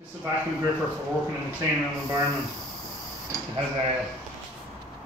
This is a vacuum gripper for working in a clean environment. It has a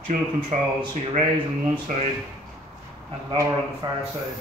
dual control, so you raise on one side and lower on the far side.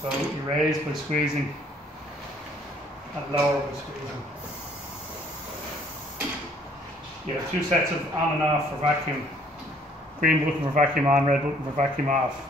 So you raise by squeezing and lower by squeezing. You have two sets of on and off for vacuum. Green button for vacuum on, red button for vacuum off.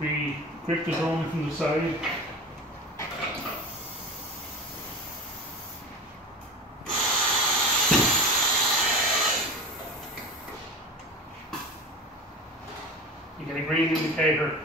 We grip the drum from the side You get a green indicator,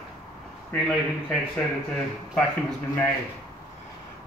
green light indicator saying that the vacuum has been made.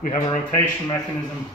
We have a rotation mechanism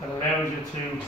that allows you to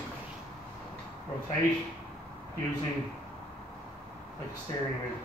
rotate using like a steering wheel.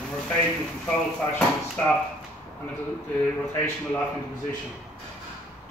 Can rotate in a controlled fashion will stop and the, the rotation will lock into position.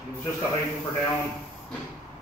Can adjust the height up or down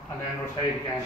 and then rotate again.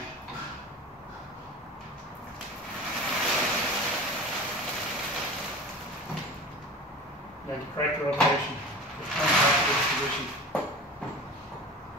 Then correct the rotation, just turn back to this position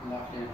and lock in.